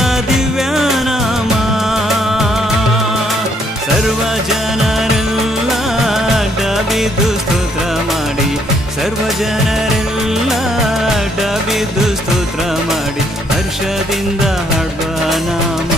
ಯೇಸುವಿನ ದಿವ್ಯಾನಾಮ ಸರ್ವ ಜನರೆಲ್ಲ ಡಬಿದು ಸ್ತೋತ್ರ ಮಾಡಿ ಸರ್ವ ಜನರೆಲ್ಲ ಡಬಿದು ಸ್ತೋತ್ರ ಮಾಡಿ ಹರ್ಷದಿಂದ ಹಾಡುವ ನಾಮ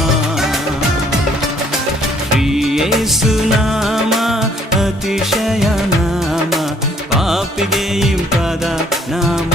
ಶ್ರೀಯೇಸು ನಾಮ ಅತಿಶಯ ನಾಮ ಪಾಪಿಗೆ ಇಂಪದ ನಾಮ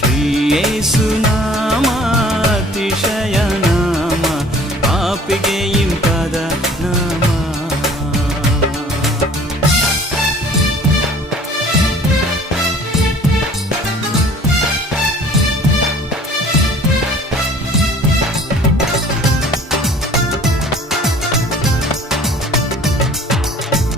ಶ್ರೀಯೇಸು ನಾಮ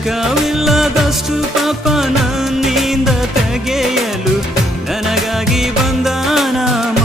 ಲೆಕ್ಕವಿಲ್ಲದಷ್ಟು ಪಾಪ ನನ್ನಿಂದ ತೆಗೆಯಲು ನನಗಾಗಿ ಬಂದ ನಾಮ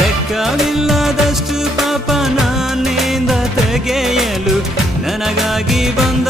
ಲೆಕ್ಕವಿಲ್ಲದಷ್ಟು ಪಾಪ ನನ್ನಿಂದ ತೆಗೆಯಲು ನನಗಾಗಿ ಬಂದ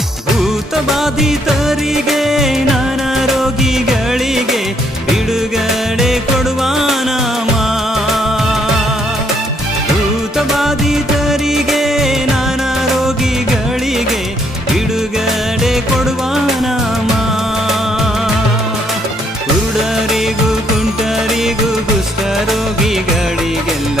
ರೋಗಿಗಳಿಗೆಲ್ಲ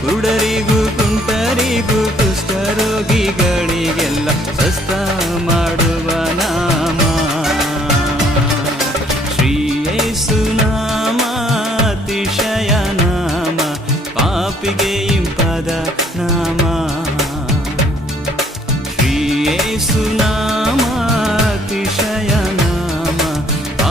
ಕುಡರಿಗೂ ಕುಂಟರಿಗೂ ಕುಷ್ಠರೋಗಿಗಳಿಗೆಲ್ಲ ಸಸ್ತ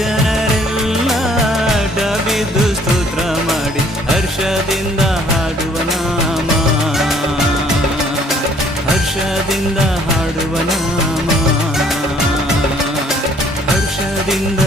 ಜನರೆಲ್ಲ ಡಬಿದು ಸ್ತೋತ್ರ ಮಾಡಿ ಹರ್ಷದಿಂದ ಹಾಡುವ ನಾಮ. ಹರ್ಷದಿಂದ ಹಾಡುವ ನಾಮ. ಹರ್ಷದಿಂದ